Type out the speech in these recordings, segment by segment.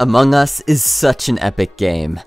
Among Us is such an epic game.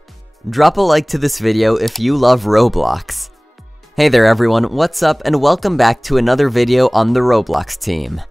Drop a like to this video if you love Roblox. Hey there everyone, what's up and welcome back to another video on the Roblox team.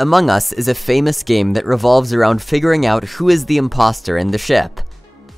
Among Us is a famous game that revolves around figuring out who is the imposter in the ship.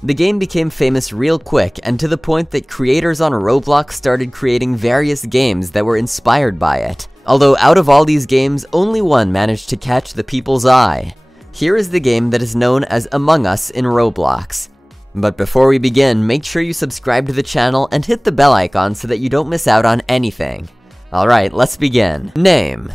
The game became famous real quick and to the point that creators on Roblox started creating various games that were inspired by it. Although out of all these games, only one managed to catch the people's eye. Here is the game that is known as Among Us in Roblox. But before we begin, make sure you subscribe to the channel and hit the bell icon so that you don't miss out on anything. Alright, let's begin. Name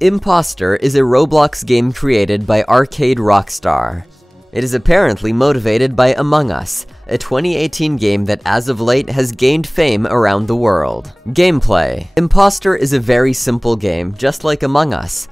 Imposter is a Roblox game created by Arcade Rockstar. It is apparently motivated by Among Us, a 2018 game that as of late has gained fame around the world. Gameplay Imposter is a very simple game, just like Among Us.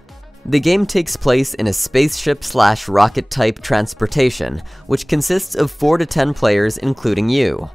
The game takes place in a spaceship slash rocket type transportation, which consists of 4 to 10 players including you.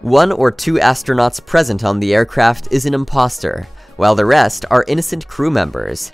One or two astronauts present on the aircraft is an imposter, while the rest are innocent crew members.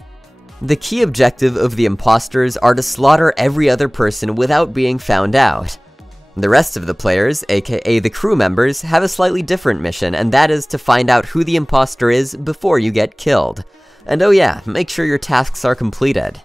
The key objective of the imposters are to slaughter every other person without being found out. The rest of the players, aka the crew members, have a slightly different mission, and that is to find out who the imposter is before you get killed. And oh yeah, make sure your tasks are completed.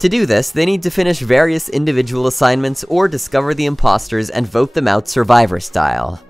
To do this, they need to finish various individual assignments or discover the imposters and vote them out survivor style.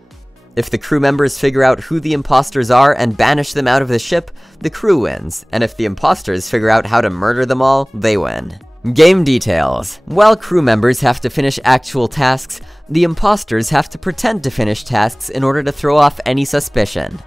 If the crew members figure out who the imposters are and banish them out of the ship, the crew wins, and if the imposters figure out how to murder them all, they win. Game details. While crew members have to finish actual tasks, the imposters have to pretend to finish tasks in order to throw off any suspicion.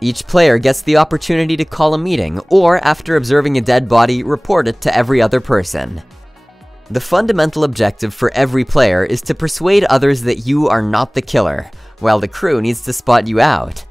Each player gets the opportunity to call a meeting, or after observing a dead body, report it to every other person. The fundamental objective for every player is to persuade others that you are not the killer, while the crew needs to spot you out.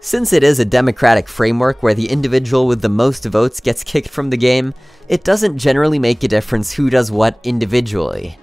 Since it is a democratic framework where the individual with the most votes gets kicked from the game, it doesn't generally make a difference who does what individually.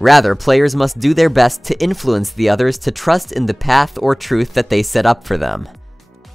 Rather, players must do their best to influence the others to trust in the path or truth that they set up for them.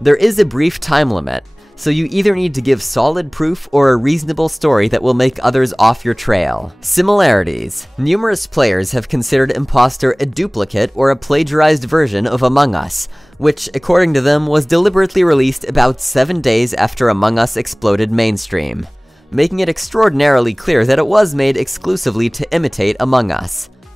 There is a brief time limit, so you either need to give solid proof or a reasonable story that will make others off your trail. Similarities. Numerous players have considered Imposter a duplicate or a plagiarized version of Among Us, which, according to them, was deliberately released about 7 days after Among Us exploded mainstream, making it extraordinarily clear that it was made exclusively to imitate Among Us.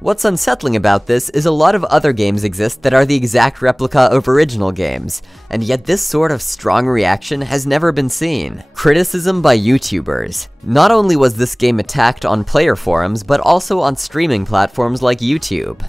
What's unsettling about this is a lot of other games exist that are the exact replica of original games, and yet this sort of strong reaction has never been seen. Criticism by YouTubers. Not only was this game attacked on player forums, but also on streaming platforms like YouTube.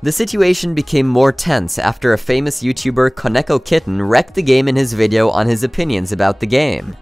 The situation became more tense after a famous YouTuber, Koneko Kitten, wrecked the game in his video on his opinions about the game.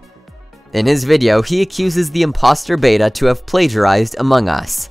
In his video, he accuses the imposter beta to have plagiarized Among Us.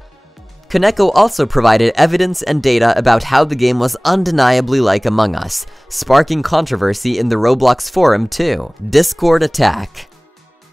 Koneko also provided evidence and data about how the game was undeniably like Among Us, sparking controversy in the Roblox forum too. Discord attack.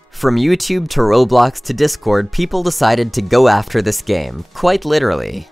From YouTube to Roblox to Discord, people decided to go after this game, quite literally.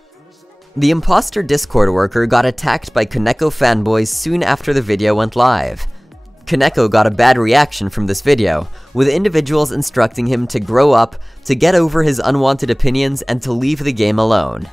The imposter Discord worker got attacked by Koneko fanboys soon after the video went live. Koneko got a bad reaction from this video, with individuals instructing him to grow up, to get over his unwanted opinions, and to leave the game alone.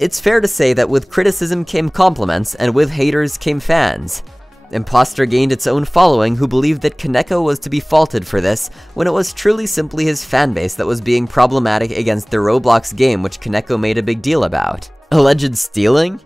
It's fair to say that with criticism came compliments, and with haters came fans. Imposter gained its own following who believed that Koneko was to be faulted for this, when it was truly simply his fanbase that was being problematic against the Roblox game which Koneko made a big deal about. Alleged stealing?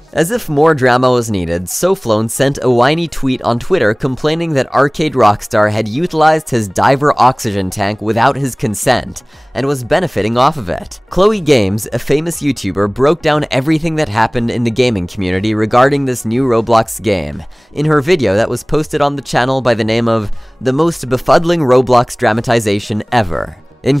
As if more drama was needed, Soflone sent a whiny tweet on Twitter complaining that Arcade Rockstar had utilized his diver oxygen tank without his consent, and was benefiting off of it. Chloe Games, a famous YouTuber, broke down everything that happened in the gaming community regarding this new Roblox game, in her video that was posted on the channel by the name of The Most Befuddling Roblox Dramatization Ever. In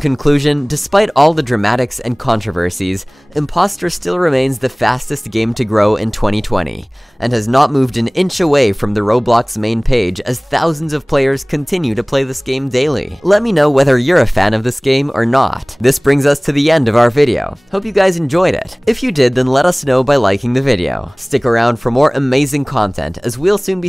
conclusion, despite all the dramatics and controversies, Imposter still remains the fastest game to grow in 2020, and has not moved an inch away from the Roblox main page as thousands of players continue to play this game daily. Let me know whether you're a fan of this game or not. This brings us to the end of our video. Hope you guys enjoyed it. If you did, then let us know by liking the video. Stick around for more amazing content, as we'll soon be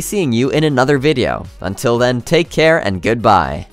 seeing you in another video. Until then, take care and goodbye.